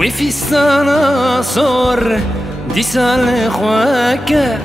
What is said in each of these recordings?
وفي صور دي سال خواك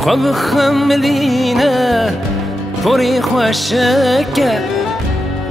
خب خملينا فوري خوشك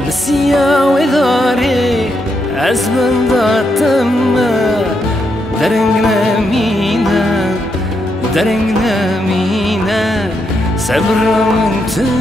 نسيا وذاري عزبن ضاتم درنگنا مينا درنگنا مينا صبر منتنا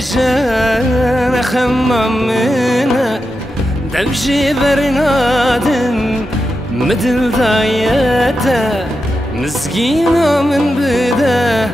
بيشان خمامنا دمشي برنادم مدل ضايته مسكينة من بدا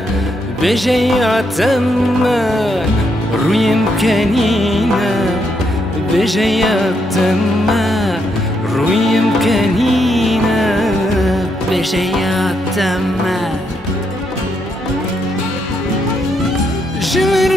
بجياتم روي مكانينا بجياتم روي مكانينا بجياتم شمر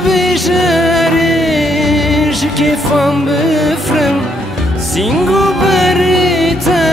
بجاري كيف عم بفرم سينجو بريتا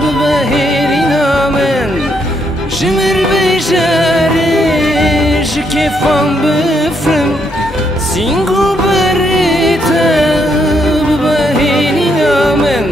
ببهيري نامن شمر بجاري كيف عم بفرم سينجو بريتا ببهيري نامن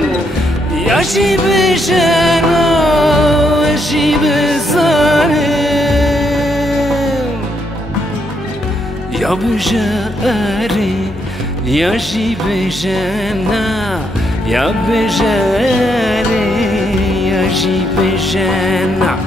يا شي bujară Ia și bejana ya bejare Ia și bejana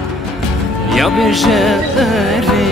Ia bejare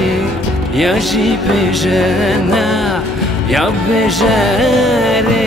Ia și ya Ia bejare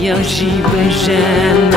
ya și bejana